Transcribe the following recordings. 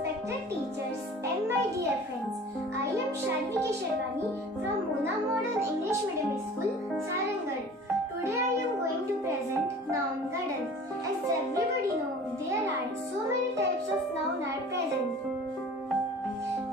Respected teachers and my dear friends, I am Shalvi Sharwani from Mona Modern English Medium School, Sarangarh. Today I am going to present noun garden. As everybody knows, there are so many types of noun are present.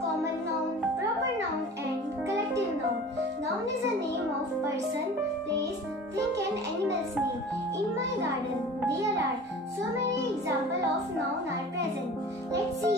Common noun, proper noun and collective noun. Noun is a name of person, place, thing and animal's name. In my garden, there are so many examples of noun are present. Let's see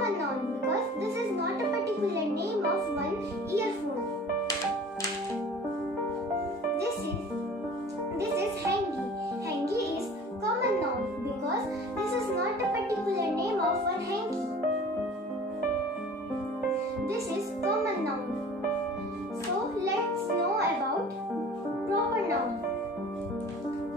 noun because this is not a particular name of one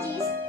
Raj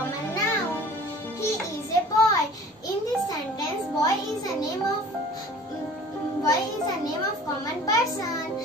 common noun. He is a boy. In this sentence, boy is a name of mm, boy is a name of common person.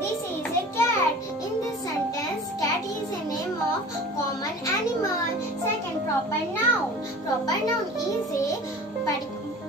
This is a cat. In this sentence, cat is a name of common animal. Second, proper noun. Proper noun is a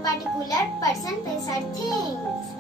particular person, place or things.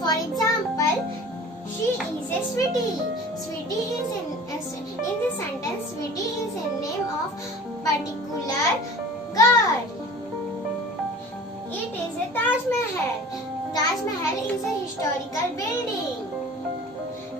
For example, she is a sweetie. Sweetie is in, uh, in this sentence, sweetie is a name of particular girl. It is a Taj Mahal. Taj Mahal is a historical building.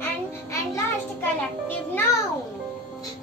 And, and last, collective noun.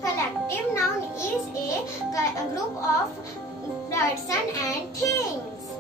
Collective noun is a, a group of person and things.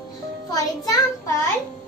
For example,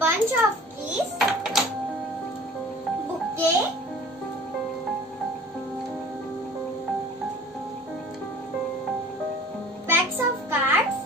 bunch of keys, bouquet, packs of cards,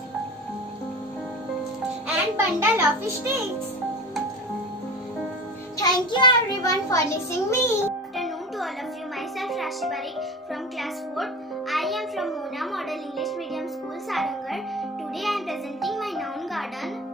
and bundle of sticks. Thank you everyone for listening me. Good afternoon to all of you. Myself Rashi Barik from class 4. I am from Mona Model English Medium School, Sarangarh. Today I am presenting my noun garden.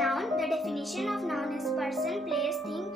Noun, the definition of noun is person, place, thing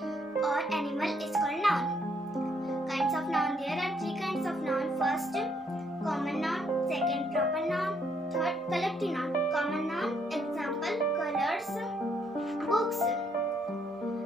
or animal is called noun. Kinds of noun. There are three kinds of noun. First, common noun. Second, proper noun. Third, collective noun. Common noun. Example, colors, books.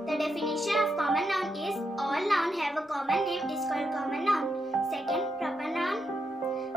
The definition of common noun is all noun have a common name is called common noun. Second, proper noun.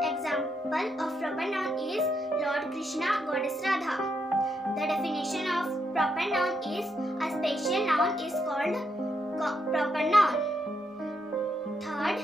Example of proper noun is Lord Krishna, Goddess Radha. The definition of proper noun is a special noun is called proper noun. Third,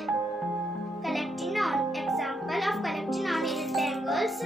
collective noun. Example of collective noun is bangles,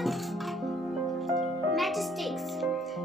matchsticks.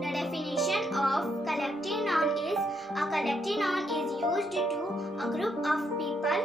The definition of collective noun is a collective noun is used to a group of people,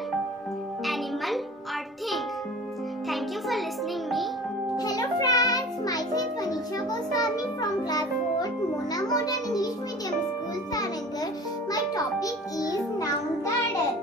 animal or thing. Thank you for listening me. Hello friends, myself Anisha Goswami from class 4 Mona Modern English Medium School Sarangarh. My topic is noun garden.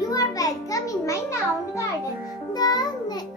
You are welcome in my noun garden. The,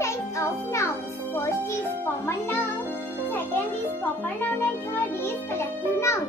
types of nouns. First is common noun, second is proper noun and third is collective noun.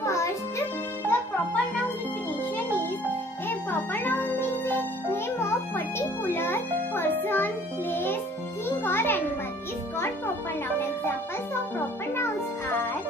First, the proper noun definition is a proper noun means a name of particular person, place, thing or animal is called proper noun. Examples of proper nouns are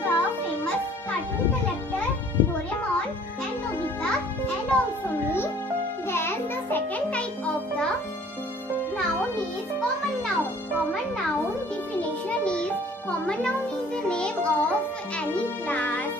the famous cartoon character Doraemon and Nobita and also me. Then the second type of the noun is common noun. Common noun definition is common noun is the name of any class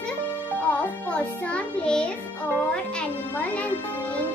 of person, place or animal and thing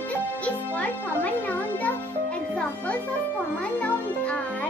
is called common noun. The examples of common nouns are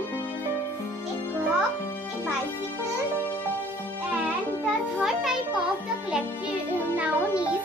a cup, a bicycle, and the third type of the collective noun is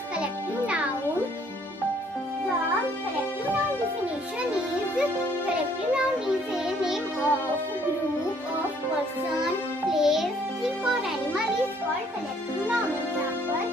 noun is a name of group of person, place, thing or animal is called collective noun. Example: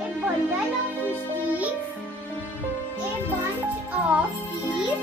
a bundle of sticks, a bunch of keys,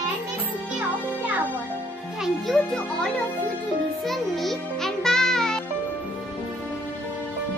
and a bouquet of flowers. Thank you to all of you to listen me and bye.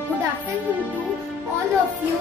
Good afternoon to all of you,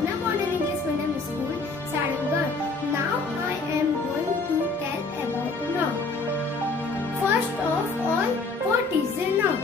Mona Modern English Medium School, Sarangarh. Now I am going to tell about noun. First of all, what is a noun?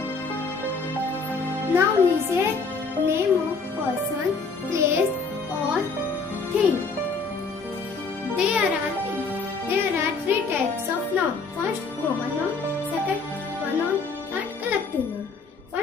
Noun is a name of person, place or thing. There are there are three types of noun. First common noun,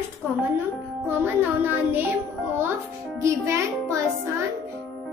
First common noun. Common noun are name of given person,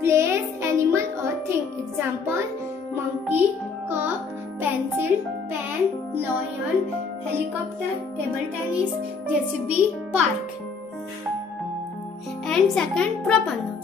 place, animal or thing. Example: monkey, cup, pencil, pen, lion, helicopter, table tennis, JCB, park. And second proper noun.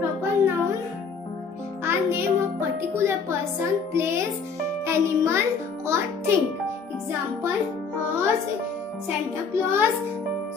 Proper noun are name of particular person, place, animal or thing. Example, horse,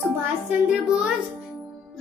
Subhash Chandra Bose,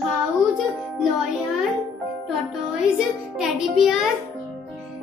house, lion, tortoise, teddy bear,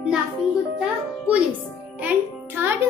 laughing Gutta, police. And third,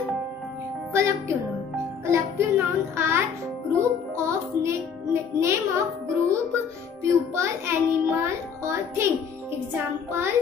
collective noun. Collective noun are group of na- na- name of group, pupil, animal or thing. Example,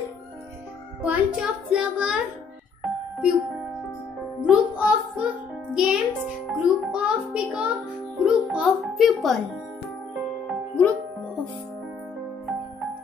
bunch of flower, pu- group of games, group of peacock, group of pupil, group of.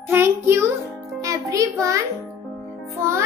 Thank you everyone for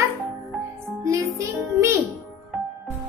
listening me.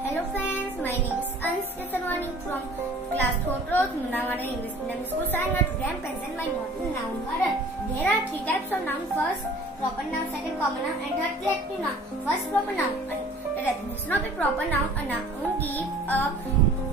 Hello friends, my name is Ans Kesarwani from class 4 Road, Munawada English Medium School, Sanga. Today I am present my model noun garden. There are three types of noun. First, proper noun, second, common noun, and third, collective noun. First, proper noun. The definition of a proper noun, a noun gives a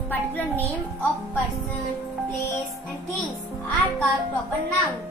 particular name of person, place, and things are called proper noun.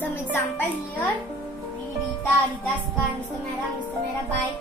Some example here, Rita, Rita's car, Mr. Mera, Mr. Mera bike,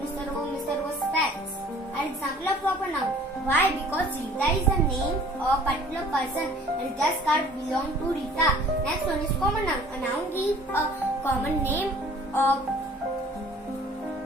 Mr. Wo, Mr. Wo's pets. An example of proper noun. Why? Because Rita is the name of a particular person. Rita's car belongs to Rita. Next one is common noun. A noun gives a common name of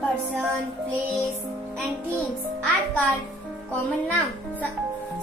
person, place, and things are called common noun. So,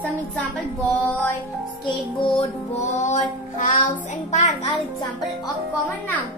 some example boy, skateboard, ball, house, and park are example of common noun.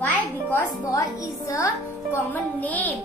Why? Because ball is a common name.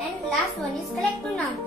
And last one is collective noun.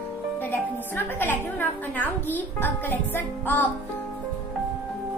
The definition of a collective noun, a noun gives a collection of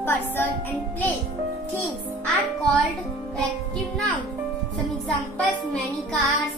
person and place. Things are called collective noun. Some examples, many cars,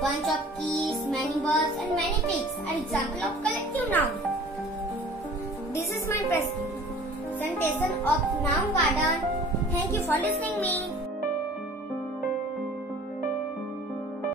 bunch of keys, many birds and many pigs are example of collective noun. This is my presentation of noun garden. Thank you for listening me.